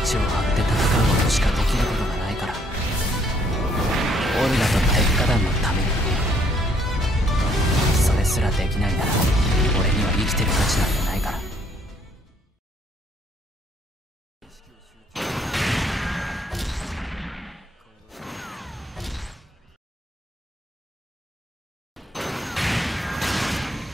命を張って戦うことしかできることがないから。オルガと鉄火団のために。それすらできないなら俺には生きてる価値なんてないから。